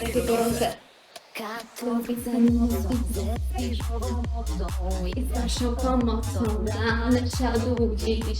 Takie gorące. Katowice mocą, zepniżową mocą i z naszą pomocą naleciał dziś.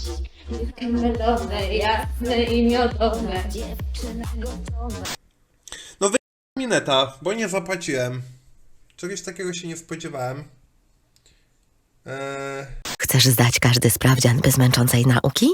Dziewki melowe, jasne i miodowe. Dziewczyny gotowe. No wy... mineta, bo nie zapłaciłem. Czegoś takiego się nie spodziewałem. Eee... Chcesz zdać każdy sprawdzian bez męczącej nauki?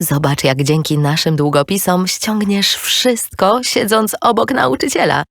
Zobacz, jak dzięki naszym długopisom ściągniesz wszystko, siedząc obok nauczyciela.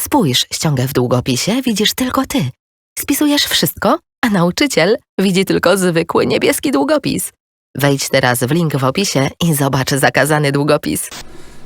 Spójrz, ściągę w długopisie widzisz tylko ty. Spisujesz wszystko, a nauczyciel widzi tylko zwykły niebieski długopis. Wejdź teraz w link w opisie i zobacz zakazany długopis.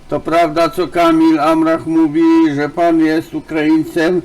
To prawda, co Kamil Amrach mówi, że pan jest Ukraińcem?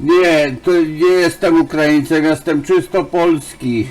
Nie, to nie jestem Ukraińcem, jestem czysto polski.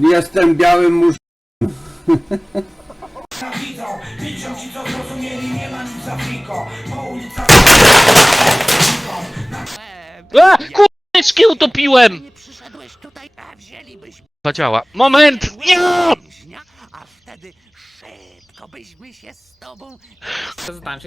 Jestem białym muż... A, kurczki utopiłem! Zadziała. Moment! Nie!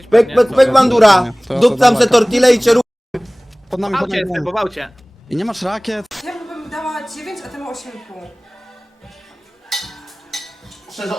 Pek, pek, pek bandura! Dupcam se tortille i cię ru... Pod nami, pod nami. po bałcie. I nie masz rakiet? Ja bym dała 9, a ty ma 8,5. Szczerze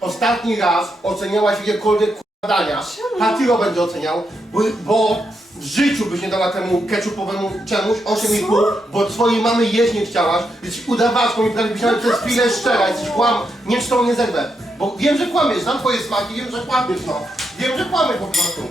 ostatni raz oceniałaś jakiekolwiek k***a dania. Patiro będzie oceniał, bo, bo w życiu byś nie dała temu ketchupowemu czemuś 8,5, bo swojej mamy jeść nie chciałaś, jesteś udawaczką i prawie byś nawet przez chwilę szczera, jesteś kłam, nie z tobą nie zerwę. Bo wiem, że kłamiesz, znam twoje smaki, wiem, że kłamiesz, no. Wiem, że kłamiesz po prostu.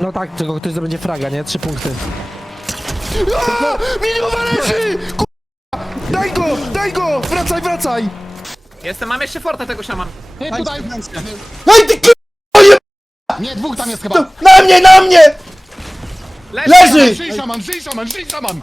No tak, tylko ktoś zdobędzie fraga, nie? Trzy punkty. Minimowa leży! Daj go! Daj go! Wracaj, wracaj! Jestem, mam jeszcze forta tego siaman. tutaj! No i ty! Nie, dwóch tam jest chyba. Na mnie, na mnie! Leży! Żyj szaman, żyj szaman, żyj szaman!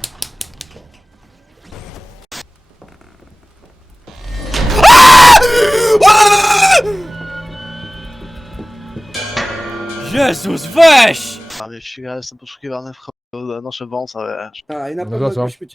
Jezus, weź! Ale jeśli ja jestem poszukiwany w chuju, noszę wąsa, wiesz. A, i na pewno pewno za co?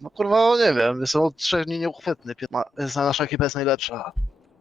No kurwa, no nie wiem, jestem od trzech dni nieuchwytny, piętna, nasza ekipa jest najlepsza.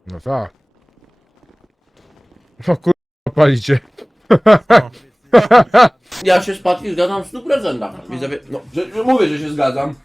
No tak. O kurwa, palicie. Ja się z Patki zgadzam w 100%. Widzowie, no, że, że mówię, że się zgadzam.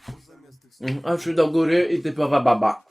Mhm, A szły do góry i typowa baba.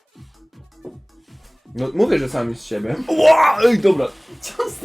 No mówię, że sami z siebie. Ła! Ej, dobra. Co z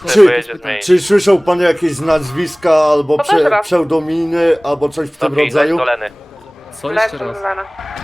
tą... Czy, czy słyszał pan jakieś nazwiska albo prze, pseudonimy albo coś w tym rodzaju? Co jeszcze raz?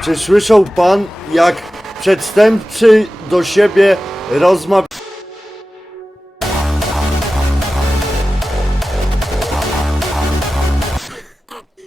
Czy słyszał pan jak przestępcy do siebie rozmawiają?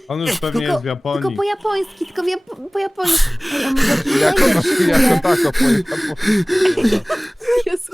On już pewnie jest w Japonii. Tylko po japoński, tylko w Japo- po japońsku. Jako, jako tako, Jezu,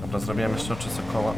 Dobra, zrobiłem jeszcze oczy sokoła.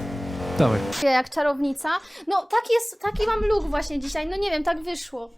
Dawaj. Jak czarownica. No taki jest, taki mam look właśnie dzisiaj. No nie wiem, tak wyszło.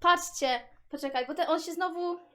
Patrzcie. Poczekaj, bo ten, on się znowu...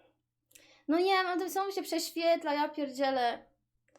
No nie wiem, on to znowu się prześwietla, ja pierdzielę.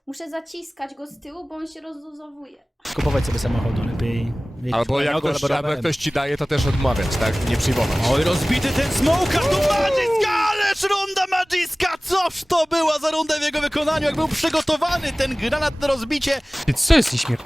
Muszę zaciskać go z tyłu, bo on się rozdozowuje. Kupować sobie samochodu lepiej. Albo jak, ktoś, albo jak ktoś ci daje, to też odmawiać, tak? Nie przyjmować. Oj, rozbity ten smoka tu Magiska, ależ runda Magiska! Coż to była za runda w jego wykonaniu, jak był przygotowany ten granat na rozbicie. Co jest nieśmier...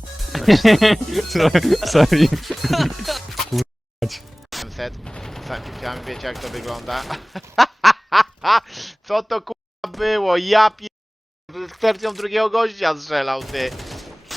Sorry. Set, chciałem wiedzieć jak to wygląda. Co to kurwa było? Ja pi... Z tercją drugiego gościa strzelał, ty.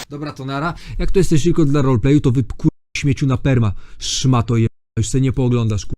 Dobra, to nara. Jak to jesteś tylko dla roleplayu, to wy kur... śmieciu na perma. Szmato je... Już se nie pooglądasz, kur...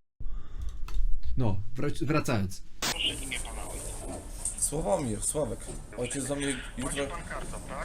No, wrac- wracając. Sławomir, Sławek. Ojciec do mnie jutro...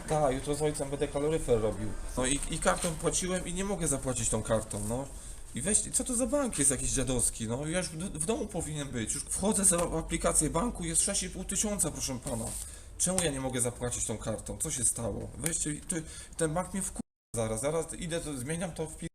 Tak, jutro z ojcem będę kaloryfer robił. No i, i kartą płaciłem i nie mogę zapłacić tą kartą, no. I weź, co to za bank jest jakiś dziadowski, no ja już w, w domu powinien być, już wchodzę za aplikację banku, jest 6,5 tysiąca, proszę pana. Czemu ja nie mogę zapłacić tą kartą? Co się stało? Weźcie, ty, ten bank mnie wkur... zaraz, zaraz idę, to zmieniam to w pi...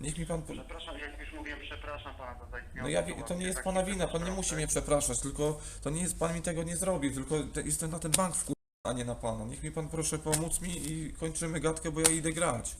Niech mi pan... po- Przepraszam, jak już mówiłem, przepraszam pana tutaj. No ja, wie- to nie jest pana wina, pan nie musi mnie przepraszać, tylko to nie jest, pan mi tego nie zrobi, tylko te, jestem na ten bank wkur... a nie na pana. Niech mi pan proszę pomóc mi i kończymy gadkę, bo ja idę grać.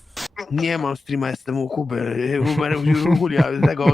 Nie mam streama, jestem u Kuby. Uber Julia, tego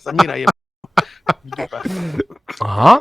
Samira je. Aha.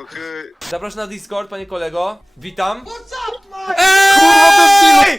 Zapraszam na Discord, panie kolego. Witam. Ej!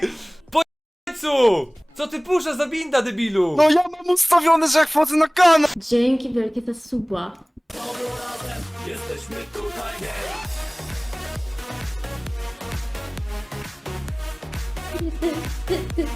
Co ty puszasz za binda, debilu? No ja mam ustawione, że jak wchodzę na kanał. Dzięki wielkie za suba.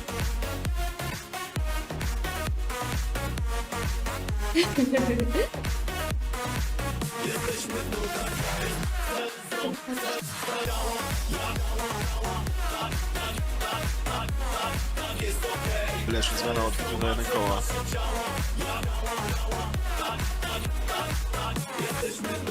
Lecz zmiana od do jeden koła.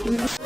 Dzięki